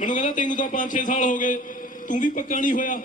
ਮੈਨੂੰ ਕਹਿੰਦਾ ਤੈਨੂੰ ਤਾਂ 5-6 ਸਾਲ ਹੋ ਗਏ, ਤੂੰ ਵੀ ਪੱਕਾ ਨਹੀਂ ਹੋਇਆ।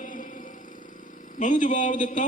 ਮੈਂ ਉਹਨੂੰ ਜਵਾਬ ਦਿੱਤਾ,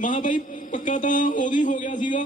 ਮਾਂ ਬਾਈ ਪੱਕਾ ਤਾਂ ਉਦੋਂ ਹੀ ਹੋ ਗਿਆ ਸੀਗਾ,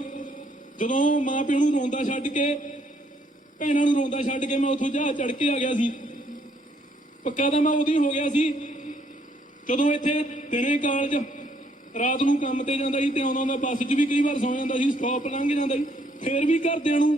ਜਦੋਂ ਮਾਂ ਪਿਓ ਨੂੰ ਰੋਂਦਾ ਛੱਡ ਕੇ, ਭੈਣਾਂ ਨੂੰ ਰੋਂਦਾ ਛੱਡ ਕੇ ਮੈਂ ਉੱਥੋਂ ਜਹਾਜ਼ ਚੜ ਕੇ ਆ ਗਿਆ ਸੀ। ਪੱਕਾ ਤਾਂ ਮੈਂ ਉਦੋਂ ਹੀ ਹੋ ਗਿਆ ਸੀ, ਜਦੋਂ ਇੱਥੇ ਦਿਨੇ ਕਾਲਜ, ਰਾਤ ਨੂੰ ਕੰਮ ਤੇ ਜਾਂਦਾ ਸੀ ਤੇ ਆਉਂਦਾ ਹੁੰਦਾ ਬੱਸ 'ਚ ਵੀ ਕਈ ਵਾਰ ਸੌ ਜਾਂਦਾ ਸੀ ਸਟਾਪ ਲੰਘ ਜਾਂਦਾ ਸੀ, ਫੇਰ ਵੀ ਘਰਦਿਆਂ ਨੂੰ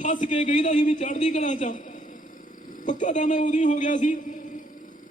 ਫਸ ਕੇ ਕਹੀਦਾ ਸੀ ਵੀ ਚੜ੍ਹਦੀ ਕਲਾਂ 'ਚ ਪੱਕਾ ਤਾਂ ਮੈਂ ਉਦੋਂ ਹੀ ਹੋ ਗਿਆ ਸੀ,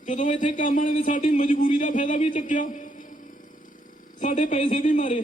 ਜਦੋਂ ਇੱਥੇ ਕੰਮ ਵਾਲੇ ਨੇ ਸਾਡੀ ਮਜਬੂਰੀ ਦਾ ਫਾਇਦਾ ਵੀ ਚੱਕਿਆ, ਸਾਡੇ ਪੈਸੇ ਵੀ ਮਾਰੇ।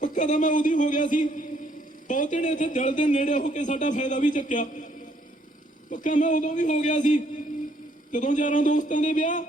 ਪੱਕਾ ਤਾਂ ਮੈਂ ਉਦੋਂ ਹੀ ਹੋ ਗਿਆ ਸੀ, ਬਹੁਤੇ ਨੇ ਇੱਥੇ ਦਿਲ ਦੇ ਨੇੜੇ ਹੋ ਕੇ ਸਾਡਾ ਫਾਇਦਾ ਵੀ ਚੱਕਿਆ। ਪੱਕਾ ਮੈਂ ਉਦੋਂ ਵੀ ਹੋ ਗਿਆ ਸੀ, ਜਦੋਂ ਯਾਰਾਂ ਦੋਸਤਾਂ ਦੇ ਵਿਆਹ,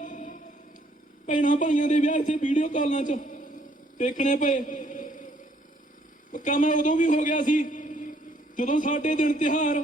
ਭੈਣਾਂ ਭਾਈਆਂ ਦੇ ਵਿਆਹ ਇੱਥੇ ਵੀਡੀਓ ਕਾਲਾਂ 'ਚ ਦੇਖਣੇ ਪਏ। ਪੱਕਾ ਮੈਂ ਉਦੋਂ ਵੀ ਹੋ ਗਿਆ ਸੀ, ਜਦੋਂ ਸਾਡੇ ਦਿਨ ਤਿਹਾਰ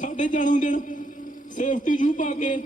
ਸਾਡੇ ਜਨਮ ਦਿਨ ਸੇਫਟੀ ਜੂ ਪਾ ਕੇ,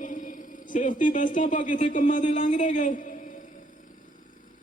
ਸੇਫਟੀ ਬੈਸਟਾਂ ਪਾ ਕੇ ਇੱਥੇ ਕੰਮਾਂ ਤੇ ਲੰਘਦੇ ਗਏ।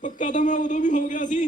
ਪੱਕਾ ਤਾਂ ਮੈਂ ਉਦੋਂ ਵੀ ਹੋ ਗਿਆ ਸੀ,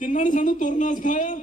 ਜਿਨ੍ਹਾਂ ਨੇ ਸਾਨੂੰ ਤੁਰਨਾ ਸਿਖਾਇਆ,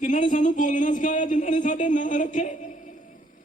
ਜਿਨ੍ਹਾਂ ਨੇ ਸਾਨੂੰ ਬੋਲਣਾ ਸਿਖਾਇਆ, ਜਿਨ੍ਹਾਂ ਨੇ ਸਾਡੇ ਨਾਂ ਰੱਖੇ,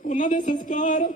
ਉਹਨਾਂ ਦੇ ਸੰਸਕਾਰ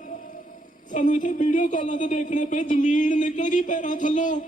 ਸਾਨੂੰ ਇੱਥੇ ਵੀਡੀਓ ਕਾਲਾਂ ਤੇ ਦੇਖਣੇ ਪਏ, ਜ਼ਮੀਨ ਨਿਕਲ ਗਈ ਪੈਰਾਂ ਥੱਲੋਂ।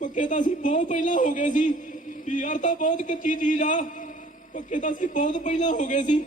ਪੱਕੇ ਤਾਂ ਅਸੀਂ ਬਹੁਤ ਪਹਿਲਾਂ ਹੋ ਗਏ ਸੀ ਵੀ ਯਾਰ ਤਾਂ ਬਹੁਤ ਕੱਚੀ ਚੀਜ਼ ਆ, ਪੱਕੇ ਤਾਂ ਅਸੀਂ ਬਹੁਤ ਪਹਿਲਾਂ ਹੋ ਗਏ ਸੀ।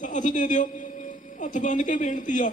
ਸਾਥ ਦੇ ਦਿਓ। ਹੱਥ ਬੰਨ ਕੇ ਬੇਨਤੀ ਆ।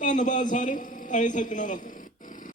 ਧੰਨਵਾਦ ਸਾਰੇ ਆਏ ਸੱਜਣਾ ਦਾ।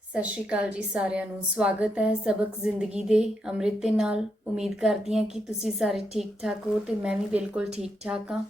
ਸਤਿ ਸ਼੍ਰੀ ਅਕਾਲ ਜੀ ਸਾਰਿਆਂ ਨੂੰ। ਸਵਾਗਤ ਹੈ ਸਬਕ ਜ਼ਿੰਦਗੀ ਦੇ ਅੰਮ੍ਰਿਤ ਦੇ ਨਾਲ। ਉਮੀਦ ਕਰਦੀ ਹਾਂ ਕਿ ਤੁਸੀਂ ਸਾਰੇ ਠੀਕ ਠਾਕ ਹੋ ਤੇ ਮੈਂ ਵੀ ਬਿਲਕੁਲ ਠੀਕ ਠਾਕ ਹਾਂ।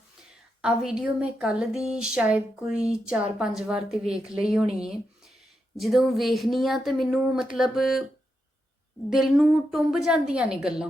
ਆ ਵੀਡੀਓ ਮੈਂ ਕੱਲ ਦੀ ਸ਼ਾਇਦ ਕੋਈ 4-5 ਵਾਰ ਤੇ ਵੇਖ ਲਈ ਹੋਣੀ ਹੈ ਜਦੋਂ ਵੇਖਨੀ ਆ ਤੇ ਮੈਨੂੰ ਮਤਲਬ ਦਿਲ ਨੂੰ ਟੁੰਬ ਜਾਂਦੀਆਂ ਨੇ ਗੱਲਾਂ।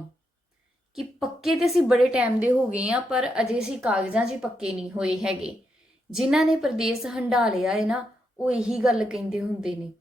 ਕਿ ਪੱਕੇ ਤੇ ਅਸੀਂ ਬੜੇ ਟਾਈਮ ਦੇ ਹੋ ਗਏ ਆ ਪਰ ਅਜੇ ਅਸੀਂ ਕਾਗਜ਼ਾਂ 'ਚ ਪੱਕੇ ਨਹੀਂ ਹੋਏ ਹੈਗੇ। ਜਿਨ੍ਹਾਂ ਨੇ ਪ੍ਰਦੇਸ਼ ਹੰਡਾ ਲਿਆ ਹੈ ਨਾ, ਉਹ ਇਹੀ ਗੱਲ ਕਹਿੰਦੇ ਹੁੰਦੇ ਨੇ।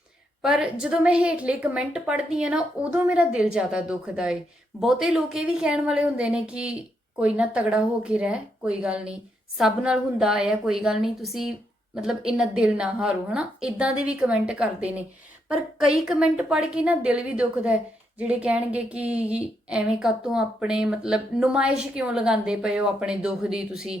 ਪਰ ਜਦੋਂ ਮੈਂ ਹੇਠਲੇ ਕਮੈਂਟ ਪੜ੍ਹਦੀ ਆ ਨਾ, ਉਦੋਂ ਮੇਰਾ ਦਿਲ ਜ਼ਿਆਦਾ ਦੁਖਦਾ ਏ। ਬਹੁਤੇ ਲੋਕ ਇਹ ਵੀ ਕਹਿਣ ਵਾਲੇ ਹੁੰਦੇ ਨੇ ਕਿ ਕੋਈ ਨਾ ਤਗੜਾ ਹੋ ਕੇ ਰਹਿ, ਕੋਈ ਗੱਲ ਨਹੀਂ। ਸਭ ਨਾਲ ਹੁੰਦਾ ਆਇਆ, ਕੋਈ ਗੱਲ ਨਹੀਂ, ਤੁਸੀਂ ਮਤਲਬ ਇੰਨਾ ਦਿਲ ਨਾ ਹਾਰੋ, ਹਨਾ? ਇਦਾਂ ਦੇ ਵੀ ਕਮੈਂਟ ਕਰਦੇ ਨੇ। ਪਰ ਕਈ ਕਮੈਂਟ ਪੜ੍ਹ ਕੇ ਨਾ ਦਿਲ ਵੀ ਦੁਖਦਾ ਹੈ। ਜਿਹੜੇ ਕਹਿਣਗੇ ਕਿ ਐਵੇਂ ਕਾਤੋਂ ਆਪਣੇ ਮਤਲਬ ਨੁਮਾਇਸ਼ ਕਿਉਂ ਲਗਾਉਂਦੇ ਪਏ ਹੋ ਆਪਣੇ ਦੁੱਖ ਦੀ ਤੁਸੀਂ?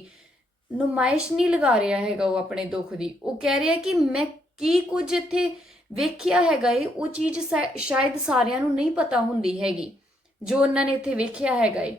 ਨੁਮਾਇਸ਼ ਨਹੀਂ ਲਗਾ ਰਿਹਾ ਹੈਗਾ ਉਹ ਆਪਣੇ ਦੁੱਖ ਦੀ। ਉਹ ਕਹਿ ਰਿਹਾ ਕਿ ਮੈਂ ਕੀ ਕੁਝ ਇੱਥੇ ਵੇਖਿਆ ਹੈਗਾ ਏ, ਉਹ ਚੀਜ਼ ਸ਼ਾ- ਸ਼ਾਇਦ ਸਾਰਿਆਂ ਨੂੰ ਨਹੀਂ ਪਤਾ ਹੁੰਦੀ ਹੈਗੀ, ਜੋ ਉਹਨਾਂ ਨੇ ਇੱਥੇ ਵੇਖਿਆ ਹੈਗਾ ਏ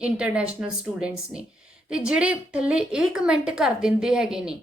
ਇੰਟਰਨੈਸ਼ਨਲ ਸਟੂਡੈਂਟਸ ਨੇ। ਤੇ ਜਿਹੜੇ ਥੱਲੇ ਇਹ ਕਮੈਂਟ ਕਰ ਦਿੰਦੇ ਹੈਗੇ ਨੇ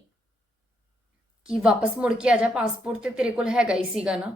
ਕਿ ਵਾਪਸ ਮੁੜ ਕੇ ਆ ਜਾ ਪਾਸਪੋਰਟ ਤੇ ਤੇਰੇ ਕੋਲ ਹੈਗਾ ਹੀ ਸੀਗਾ ਨਾ।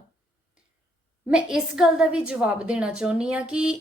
ਮੈਂ ਇਸ ਗੱਲ ਦਾ ਵੀ ਜਵਾਬ ਦੇਣਾ ਚਾਹੁੰਦੀ ਆ ਕਿ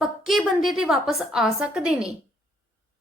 ਪੱਕੇ ਬੰਦੇ ਤੇ ਵਾਪਸ ਆ ਸਕਦੇ ਨੇ,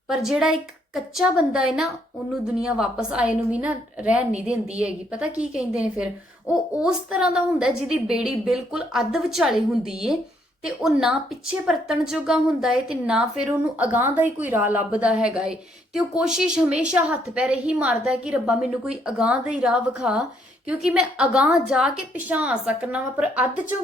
ਪਰ ਜਿਹੜਾ ਇੱਕ ਕੱਚਾ ਬੰਦਾ ਹੈ ਨਾ, ਉਹਨੂੰ ਦੁਨੀਆ ਵਾਪਸ ਆਏ ਨੂੰ ਵੀ ਨਾ ਰਹਿਣ ਨਹੀਂ ਦਿੰਦੀ ਹੈਗੀ। ਪਤਾ ਕੀ ਕਹਿੰਦੇ ਨੇ ਫਿਰ? ਉਹ ਉਸ ਤਰ੍ਹਾਂ ਦਾ ਹੁੰਦਾ ਜਿਹਦੀ ਬੇੜੀ ਬਿਲਕੁਲ ਅੱਧ ਵਿਚਾਲੇ ਹੁੰਦੀ ਏ ਤੇ ਉਹ ਨਾ ਪਿੱਛੇ ਪਰਤਣ ਜੋਗਾ ਹੁੰਦਾ ਏ ਤੇ ਨਾ ਫਿਰ ਉਹਨੂੰ ਅਗਾਹ ਦਾ ਹੀ ਕੋਈ ਰਾਹ ਲੱਭਦਾ ਹੈਗਾ ਏ। ਤੇ ਉਹ ਕੋਸ਼ਿਸ਼ ਹਮੇਸ਼ਾ ਹੱਥ ਪੈਰ ਹੀ ਮਾਰਦਾ ਹੈ ਕਿ ਰੱਬਾ ਮੈਨੂੰ ਕੋਈ ਅਗਾਹ ਦਾ ਹੀ ਰਾਹ ਵਿਖਾ ਕਿਉਂਕਿ ਮੈਂ ਅਗਾਹ ਜਾ ਕੇ ਪਿਛਾਂ ਆ ਸਕਣਾ ਵਾ, ਪਰ ਅੱਧ ਚੋਂ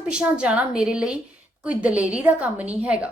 ਪਿਛਾਂ ਜਾਣਾ ਮੇਰੇ ਲਈ ਕੋਈ ਦਲੇਰੀ ਦਾ ਕੰਮ ਨਹੀਂ ਹੈਗਾ।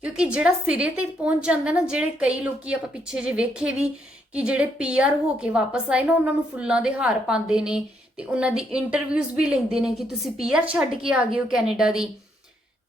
ਕਿਉਂਕਿ ਜਿਹੜਾ ਸਿਰੇ ਤੇ ਪਹੁੰਚ ਜਾਂਦਾ ਨਾ, ਜਿਹੜੇ ਕਈ ਲੋਕੀ ਆਪਾਂ ਪਿੱਛੇ ਜੇ ਵੇਖੇ ਵੀ ਕਿ ਜਿਹੜੇ ਪੀਆਰ ਹੋ ਕੇ ਵਾਪਸ ਆਏ ਨਾ, ਉਹਨਾਂ ਨੂੰ ਫੁੱਲਾਂ ਦੇ ਹਾਰ ਪਾਉਂਦੇ ਨੇ ਤੇ ਉਹਨਾਂ ਦੀ ਇੰਟਰਵਿਊਜ਼ ਵੀ ਲੈਂਦੇ ਨੇ ਕਿ ਤੁਸੀਂ ਪੀਆਰ ਛੱਡ ਕੇ ਆ ਗਏ ਹੋ ਕੈਨੇਡਾ ਦੀ।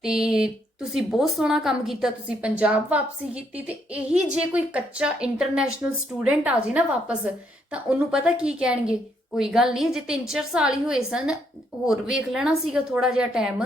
ਤੇ ਤੁਸੀਂ ਬਹੁਤ ਸੋਹਣਾ ਕੰਮ ਕੀਤਾ, ਤੁਸੀਂ ਪੰਜਾਬ ਵਾਪਸੀ ਕੀਤੀ ਤੇ ਇਹੀ ਜੇ ਕੋਈ ਕੱਚਾ ਇੰਟਰਨੈਸ਼ਨਲ ਸਟੂਡੈਂਟ ਆ ਜੇ ਨਾ ਵਾਪਸ, ਤਾਂ ਉਹਨੂੰ ਪਤਾ ਕੀ ਕਹਿਣਗੇ? ਕੋਈ ਗੱਲ ਨਹੀਂ ਜੇ 3-4 ਸਾਲ ਹੀ ਹੋਏ ਸਨ, ਹੋਰ ਵੇਖ ਲੈਣਾ ਸੀਗਾ ਥੋੜਾ ਜਿਹਾ ਟਾਈਮ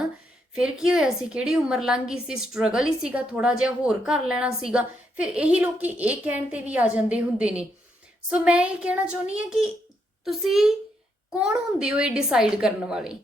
ਫਿਰ ਕੀ ਹੋਇਆ ਸੀ, ਕਿਹੜੀ ਉਮਰ ਲੰਘ ਗਈ ਸੀ ਸਟਰਗਲ ਹੀ ਸੀਗਾ ਥੋੜਾ ਜਿਹਾ, ਹੋਰ ਕਰ ਲੈਣਾ ਸੀਗਾ। ਫਿਰ ਇਹੀ ਲੋਕੀ ਇਹ ਕਹਿਣ ਤੇ ਵੀ ਆ ਜਾਂਦੇ ਹੁੰਦੇ ਨੇ। ਸੋ ਮੈਂ ਇਹ ਕਹਿਣਾ ਚਾਹੁੰਦੀ ਹਾਂ ਕਿ ਤੁਸੀਂ ਕੌਣ ਹੁੰਦੇ ਹੋ ਇਹ ਡਿਸਾਈਡ ਕਰਨ ਵਾਲੇ?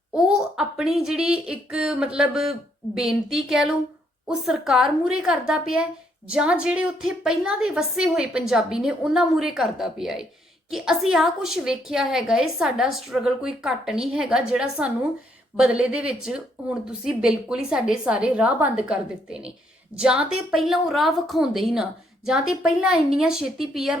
ਉਹ ਆਪਣੀ ਜਿਹੜੀ ਇੱਕ ਮਤਲਬ ਬੇਨਤੀ ਕਹਿ ਲਓ, ਉਹ ਸਰਕਾਰ ਮੂਰੇ ਕਰਦਾ ਪਿਆ ਜਾਂ ਜਿਹੜੇ ਉੱਥੇ ਪਹਿਲਾਂ ਦੇ ਵਸੇ ਹੋਏ ਪੰਜਾਬੀ ਨੇ, ਉਹਨਾਂ ਮੂਰੇ ਕਰਦਾ ਪਿਆ ਏ ਕਿ ਅਸੀਂ ਆਹ ਕੁਝ ਵੇਖਿਆ ਹੈਗਾ ਏ ਸਾਡਾ ਸਟਰਗਲ ਕੋਈ ਘੱਟ ਨਹੀਂ ਹੈਗਾ, ਜਿਹੜਾ ਸਾਨੂੰ ਬਦਲੇ ਦੇ ਵਿੱਚ ਹੁਣ ਤੁਸੀਂ ਬਿਲਕੁਲ ਹੀ ਸਾਡੇ ਸਾਰੇ ਰਾਹ ਬੰਦ ਕਰ ਦਿੱਤੇ ਨੇ। ਜਾਂ ਤੇ ਪਹਿਲਾਂ ਉਹ ਰਾਹ ਵਿਖਾਉਂਦੇ ਹੀ ਨਾ, ਜਾਂ ਤੇ ਪਹਿਲਾਂ ਇੰਨੀਆਂ ਛੇਤੀ ਪੀਆਰ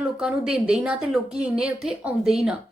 ਲੋਕਾਂ ਨੂੰ ਦਿੰਦੇ ਹੀ ਨਾ ਤੇ ਲੋਕੀ ਇੰਨੇ ਉੱਥੇ ਆਉਂਦੇ ਹੀ ਨਾ।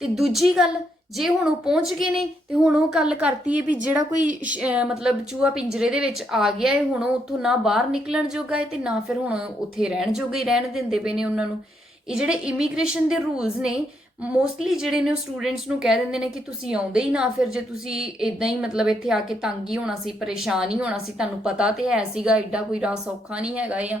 ਤੇ ਦੂਜੀ ਗੱਲ, ਜੇ ਹੁਣ ਉਹ ਪਹੁੰਚ ਗਏ ਨੇ, ਤੇ ਹੁਣ ਉਹ ਗੱਲ ਕਰਤੀ ਹੈ ਵੀ ਜਿਹੜਾ ਕੋਈ ਮਤਲਬ ਚੂਹਾ ਪਿੰਜਰੇ ਦੇ ਵਿੱਚ ਆ ਗਿਆ ਹੈ ਹੁਣ ਉਹ ਉੱਥੋਂ ਨਾ ਬਾਹਰ ਨਿਕਲਣ ਜੋਗਾ ਹੈ ਤੇ ਨਾ ਫਿਰ ਹੁਣ ਉੱਥੇ ਰਹਿਣ ਜੋਗੇ ਹੀ ਰਹਿਣ ਦਿੰਦੇ ਪਏ ਨੇ ਉਹਨਾਂ ਨੂੰ। ਇਹ ਜਿਹੜੇ ਇਮੀਗ੍ਰੇਸ਼ਨ ਦੇ ਰੂਲਸ ਨੇ ਮੋਸਟਲੀ ਜਿਹੜੇ ਨੇ ਉਹ ਸਟੂਡੈਂਟਸ ਨੂੰ ਕਹਿ ਦਿੰਦੇ ਨੇ ਕਿ ਤੁਸੀਂ ਆਉਂਦੇ ਹੀ ਨਾ ਫਿਰ ਜੇ ਤੁਸੀਂ ਇਦਾਂ ਹੀ ਮਤਲਬ ਇੱਥੇ ਆ ਕੇ ਤੰਗ ਹੀ ਹੋਣਾ ਸੀ, ਪਰੇਸ਼ਾਨ ਹੀ ਹੋਣਾ ਸੀ, ਤੁਹਾਨੂੰ ਪਤਾ ਤੇ ਹੈ ਸੀਗਾ ਐਡਾ ਕੋਈ ਰਾਹ ਸੌਖਾ ਨਹੀਂ ਹੈਗਾ ਜਾਂ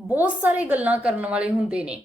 ਬਹੁਤ ਸਾਰੇ ਗੱਲਾਂ ਕਰਨ ਵਾਲੇ ਹੁੰਦੇ ਨੇ।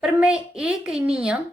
ਪਰ ਮੈਂ ਇਹ ਕਹਿਨੀ ਆ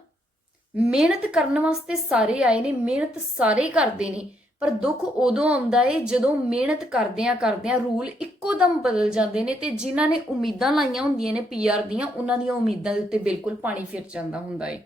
ਮਿਹਨਤ ਕਰਨ ਵਾਸਤੇ ਸਾਰੇ ਆਏ ਨੇ, ਮਿਹਨਤ ਸਾਰੇ ਕਰਦੇ ਨੇ। ਪਰ ਦੁੱਖ ਉਦੋਂ ਆਉਂਦਾ ਏ ਜਦੋਂ ਮਿਹਨਤ ਕਰਦਿਆਂ ਕਰਦਿਆਂ ਰੂਲ ਇੱਕੋ ਦਮ ਬਦਲ ਜਾਂਦੇ ਨੇ ਤੇ ਜਿਨ੍ਹਾਂ ਨੇ ਉਮੀਦਾਂ ਲਾਈਆਂ ਹੁੰਦੀਆਂ ਨੇ ਪੀਆਰ ਦੀਆਂ, ਉਹਨਾਂ ਦੀਆਂ ਉਮੀਦਾਂ ਦੇ ਉੱਤੇ ਬਿਲਕੁਲ ਪਾਣੀ ਫਿਰ ਜਾਂਦਾ ਹੁੰਦਾ ਏ।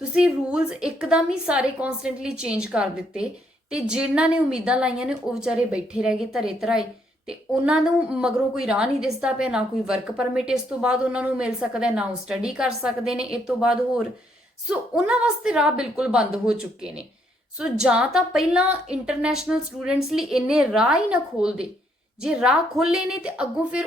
ਤੁਸੀਂ ਰੂਲਸ ਇੱਕਦਮ ਹੀ ਸਾਰੇ ਕਨਸਟੈਂਟਲੀ ਚੇਂਜ ਕਰ ਦਿੱਤੇ ਤੇ ਜਿਨ੍ਹਾਂ ਨੇ ਉਮੀਦਾਂ ਲਾਈਆਂ ਨੇ ਉਹ ਵਿਚਾਰੇ ਬੈਠੇ ਰਹਿ ਗਏ ਧਰੇ ਧਰਾਏ ਤੇ ਉਹਨਾਂ ਨੂੰ ਮਗਰੋਂ ਕੋਈ ਰਾਹ ਨਹੀਂ ਦਿਸਦਾ ਪਿਆ, ਨਾ ਕੋਈ ਵਰਕ ਪਰਮਿਟ ਇਸ ਤੋਂ ਬਾਅਦ ਉਹਨਾਂ ਨੂੰ ਮਿਲ ਸਕਦਾ ਨਾ ਉਹ ਸਟੱਡੀ ਕਰ ਸਕਦੇ ਨੇ ਇਸ ਤੋਂ ਬਾਅਦ ਹੋਰ। ਸੋ ਉਹਨਾਂ ਵਾਸਤੇ ਰਾਹ ਬਿਲਕੁਲ ਬੰਦ ਹੋ ਚੁੱਕੇ ਨੇ। ਸੋ ਜਾਂ ਤਾਂ ਪਹਿਲਾਂ ਇੰਟਰਨੈਸ਼ਨਲ ਸਟੂਡੈਂਟਸ ਲਈ ਇੰਨੇ ਰਾਹ ਹੀ ਨਾ ਖੋਲਦੇ ਜੇ ਰਾਹ ਖੋਲੇ ਨੇ ਤੇ ਅੱਗੋਂ ਫਿਰ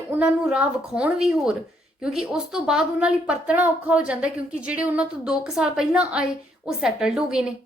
ਉਹਨਾਂ ਨੂੰ ਰਾਹ ਵਿਖਾਉਣ ਵੀ ਹੋਰ, ਕਿਉਂਕਿ ਉਸ ਤੋਂ ਬਾਅਦ ਉਹਨਾਂ ਲਈ ਪਰਤਣਾ ਔਖਾ ਹੋ ਜਾਂਦਾ, ਕਿਉਂਕਿ ਜਿਹੜੇ ਉਹਨਾਂ ਤੋਂ 2 ਸਾਲ ਪਹਿਲਾਂ ਆਏ, ਉਹ ਸੈਟਲਡ ਹੋ ਗਏ ਨੇ।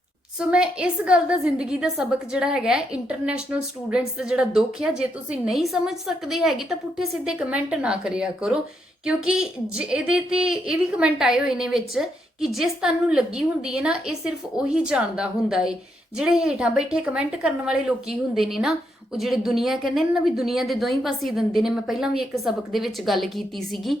ਸੋ ਮੈਂ ਇਸ ਗੱਲ ਦਾ ਜ਼ਿੰਦਗੀ ਦਾ ਸਬਕ ਜਿਹੜਾ ਹੈਗਾ ਇੰਟਰਨੈਸ਼ਨਲ ਸਟੂਡੈਂਟਸ ਦਾ ਜਿਹੜਾ ਦੁੱਖ ਹੈ, ਜੇ ਤੁਸੀਂ ਨਹੀਂ ਸਮਝ ਸਕਦੇ ਹੈਗੇ ਤਾਂ ਪੁੱਠੇ ਸਿੱਧੇ ਕਮੈਂਟ ਨਾ ਕਰਿਆ ਕਰੋ। ਕਿਉਂਕਿ ਜ- ਇਹਦੇ ਤੇ ਇਹ ਵੀ ਕਮੈਂਟ ਆਏ ਹੋਏ ਨੇ ਵਿੱਚ ਕਿ ਜਿਸ ਤੁਹਾਨੂੰ ਲੱਗੀ ਹੁੰਦੀ ਹੈ ਨਾ, ਇਹ ਸਿਰਫ ਉਹੀ ਜਾਣਦਾ ਹੁੰਦਾ ਏ। ਜਿਹੜੇ ਹੇਠਾਂ ਬੈਠੇ ਕਮੈਂਟ ਕਰਨ ਵਾਲੇ ਲੋਕੀ ਹੁੰਦੇ ਨੇ ਨਾ, ਉਹ ਜਿਹੜੇ ਦੁਨੀਆ ਕਹਿੰਦੇ ਨੇ ਨਾ ਵੀ ਦੁਨੀਆ ਦੇ ਦੋਹੀਂ ਪਾਸੇ ਦੰਦੇ ਨੇ, ਮੈਂ ਪਹਿਲਾਂ ਵੀ ਇੱਕ ਸਬਕ ਦੇ ਵਿੱਚ ਗੱਲ ਕੀਤੀ ਸੀਗੀ,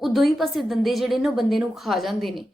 ਉਹ ਦੋਹੀਂ ਪਾਸੇ ਦੰਦੇ ਜਿਹੜੇ ਨੇ, ਉਹ ਬੰਦੇ ਨੂੰ ਖਾ ਜਾਂਦੇ ਨੇ।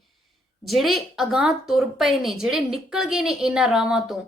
ਜਿਹੜੇ ਅਗਾਹ ਤੁਰ ਪਏ ਨੇ, ਜਿਹੜੇ ਨਿਕਲ ਗਏ ਨੇ ਇਹਨਾਂ ਰਾਵਾਂ ਤੋਂ,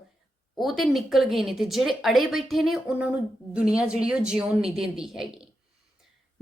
ਉਹ ਤੇ ਨਿਕਲ ਗਏ ਨੇ ਤੇ ਜਿਹੜੇ ਅੜੇ ਬੈਠੇ ਨੇ, ਉਹਨਾਂ ਨੂੰ ਦੁਨੀਆ ਜਿਹੜੀ ਉਹ ਜਿਉਣ ਨਹੀਂ ਦਿੰਦੀ ਹੈਗੀ।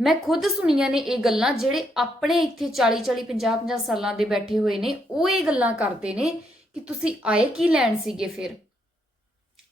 ਮੈਂ ਖੁਦ ਸੁਣੀਆਂ ਨੇ ਇਹ ਗੱਲਾਂ, ਜਿਹੜੇ ਆਪਣੇ ਇੱਥੇ 40 40 50 50 ਸਾਲਾਂ ਦੇ ਬੈਠੇ ਹੋਏ ਨੇ, ਉਹ ਇਹ ਗੱਲਾਂ ਕਰਦੇ ਨੇ ਕਿ ਤੁਸੀਂ ਆਏ ਕੀ ਲੈਣ ਸੀਗੇ ਫਿਰ?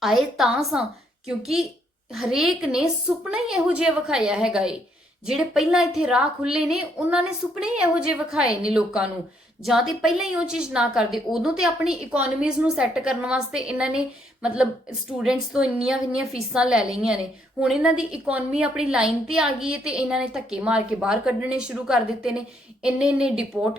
ਆਏ ਤਾਂ ਸਾਂ, ਕਿਉਂਕਿ ਹਰੇਕ ਨੇ ਸੁਪਨਾ ਹੀ ਇਹੋ ਜਿਹਾ ਵਿਖਾਇਆ ਹੈਗਾ ਏ। ਜਿਹੜੇ ਪਹਿਲਾਂ ਇੱਥੇ ਰਾਹ ਖੁੱਲੇ ਨੇ, ਉਹਨਾਂ ਨੇ ਸੁਪਨੇ ਹੀ ਇਹੋ ਜਿਹੇ ਵਿਖਾਏ ਨੇ ਲੋਕਾਂ ਨੂੰ ਜਾਂ ਤੇ ਪਹਿਲਾਂ ਹੀ ਉਹ ਚੀਜ਼ ਨਾ ਕਰਦੇ, ਉਦੋਂ ਤੇ ਆਪਣੀ ਇਕਨੋਮੀਜ਼ ਨੂੰ ਸੈੱਟ ਕਰਨ ਵਾਸਤੇ ਇਹਨਾਂ ਨੇ ਮਤਲਬ ਸਟੂਡੈਂਟਸ ਤੋਂ ਇੰਨੀਆਂ ਇੰਨੀਆਂ ਫੀਸਾਂ ਲੈ ਲਈਆਂ ਨੇ। ਹੁਣ ਇਹਨਾਂ ਦੀ ਇਕਨੋਮੀ ਆਪਣੀ ਲਾਈਨ ਤੇ ਆ ਗਈ ਹੈ ਤੇ ਇਹਨਾਂ ਨੇ ਧੱਕੇ ਮਾਰ ਕੇ ਬਾਹਰ ਕੱਢਣੇ ਸ਼ੁਰੂ ਕਰ ਦਿੱਤੇ ਨੇ। ਇੰਨੇ ਇੰਨੇ ਡਿਪੋਰਟ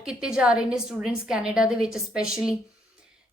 ਕੀਤੇ ਜਾ ਰਹੇ ਨੇ ਸਟੂਡੈਂਟਸ ਕੈਨੇਡਾ ਦੇ ਵਿੱਚ ਸਪੈਸ਼ਲੀ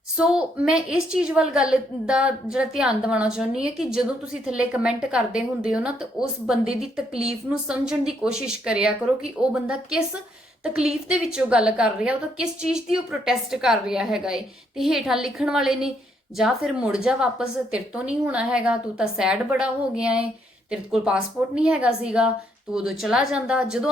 ਸੋ ਮੈਂ ਇਸ ਚੀਜ਼ ਵੱਲ ਗੱਲ ਦਾ ਜਿਹੜਾ ਧਿਆਨ ਦਿਵਾਉਣਾ ਚਾਹੁੰਦੀ ਹਾਂ ਕਿ ਜਦੋਂ ਤੁਸੀਂ ਥੱਲੇ ਕਮੈਂਟ ਕਰਦੇ ਹੁੰਦੇ ਹੋ ਨਾ, ਤਾਂ ਉਸ ਬੰਦੇ ਦੀ ਤਕਲੀਫ ਨੂੰ ਸਮਝਣ ਦੀ ਕੋਸ਼ਿਸ਼ ਕਰਿਆ ਕਰੋ ਕਿ ਉਹ ਬੰਦਾ ਕਿਸ ਤਕਲੀਫ ਦੇ ਵਿੱਚੋਂ ਗੱਲ ਕਰ ਰਿਹਾ, ਉਹ ਕਿਸ ਚੀਜ਼ ਦੀ ਉਹ ਪ੍ਰੋਟੈਸਟ ਕਰ ਰਿਹਾ ਹੈਗਾ ਏ? ਤੇ ਹੇਠਾਂ ਲਿਖਣ ਵਾਲੇ ਨੇ, ਜਾਂ ਫਿਰ ਮੁੜ ਜਾ ਵਾਪਸ, ਤੇਰੇ ਤੋਂ ਨਹੀਂ ਹੋਣਾ ਹੈਗਾ, ਤੂੰ ਤਾਂ ਸੈਡ ਬੜਾ ਹੋ ਗਿਆ ਏ, ਤੇਰੇ ਕੋਲ ਪਾਸਪੋਰਟ ਨਹੀਂ ਹੈਗਾ ਸੀਗਾ, ਤੂੰ ਉਦੋਂ ਚਲਾ ਜਾਂਦਾ। ਜਦੋਂ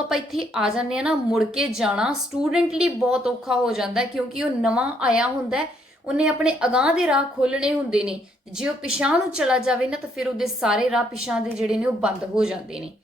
ਆਪਾਂ ਇੱਥੇ ਆ ਜਾਂਦੇ ਆ ਨਾ, ਮੁੜ ਕੇ ਜਾਣਾ ਸਟੂਡੈਂਟ ਲਈ ਬਹੁਤ ਔਖਾ ਹੋ ਜਾਂਦਾ, ਕਿਉਂਕਿ ਉਹ ਨਵਾਂ ਆਇਆ ਹੁੰਦਾ ਉਹਨੇ ਆਪਣੇ ਅਗਾਹ ਦੇ ਰਾਹ ਖੋਲਣੇ ਹੁੰਦੇ ਨੇ। ਜੇ ਉਹ ਪਿਛਾਂ ਨੂੰ ਚਲਾ ਜਾਵੇ ਨਾ, ਤਾਂ ਫਿਰ ਉਹਦੇ ਸਾਰੇ ਰਾਹ ਪਿਛਾਂ ਦੇ ਜਿਹੜੇ ਨੇ ਉਹ ਬੰਦ ਹੋ ਜਾਂਦੇ ਨੇ।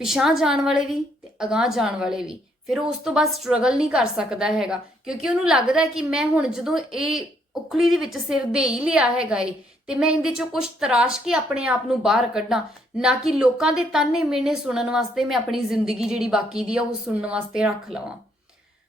ਪਿਛਾਂ ਜਾਣ ਵਾਲੇ ਵੀ ਤੇ ਅਗਾਹ ਜਾਣ ਵਾਲੇ ਵੀ। ਫਿਰ ਉਹ ਉਸ ਤੋਂ ਬਾਅਦ ਸਟਰਗਲ ਨਹੀਂ ਕਰ ਸਕਦਾ ਹੈਗਾ, ਕਿਉਂਕਿ ਉਹਨੂੰ ਲੱਗਦਾ ਹੈ ਕਿ ਮੈਂ ਹੁਣ ਜਦੋਂ ਇਹ ਉਖਲੀ ਦੇ ਵਿੱਚ ਸਿਰ ਦੇ ਹੀ ਲਿਆ ਹੈਗਾ ਏ, ਤੇ ਮੈਂ ਇਹਦੇ ਚੋਂ ਕੁਝ ਤਰਾਸ਼ ਕੇ ਆਪਣੇ ਆਪ ਨੂੰ ਬਾਹਰ ਕੱਢਾਂ, ਨਾ ਕਿ ਲੋਕਾਂ ਦੇ ਤਾਨੇ ਮੇਨੇ ਸੁਣਨ ਵਾਸਤੇ ਮੈਂ ਆਪਣੀ ਜ਼ਿੰਦਗੀ ਜਿਹੜੀ ਬਾਕੀ ਦੀ ਆ ਉਹ ਸੁਣਨ ਵਾਸਤੇ ਰੱਖ ਲਵਾਂ।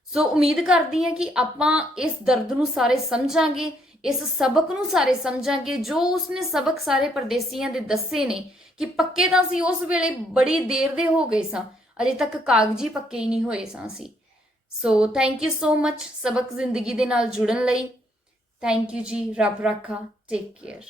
ਸੋ ਉਮੀਦ ਕਰਦੀ ਹਾਂ ਕਿ ਆਪਾਂ ਇਸ ਦਰਦ ਨੂੰ ਸਾਰੇ ਸਮਝਾਂਗੇ, ਇਸ ਸਬਕ ਨੂੰ ਸਾਰੇ ਸਮਝਾਂਗੇ, ਜੋ ਉਸਨੇ ਸਬਕ ਸਾਰੇ ਪਰਦੇਸੀਆਂ ਦੇ ਦੱਸੇ ਨੇ ਕਿ ਪੱਕੇ ਤਾਂ ਸੀ ਉਸ ਵੇਲੇ ਬੜੀ ਦੇਰ ਦੇ ਹੋ ਗਏ ਸਾਂ, ਅਜੇ ਤੱਕ ਕਾਗਜ਼ੀ ਪੱਕੇ ਹੀ ਨਹੀਂ ਹੋਏ ਸਾਂ ਸੀ ਸੋ ਥੈਂਕ ਯੂ ਸੋ ਮੱਚ ਸਬਕ ਜ਼ਿੰਦਗੀ ਦੇ ਨਾਲ ਜੁੜਨ ਲਈ। ਥੈਂਕ ਯੂ ਜੀ, ਰੱਬ ਰਾਖਾ ਟੇਕ ਕੇਅਰ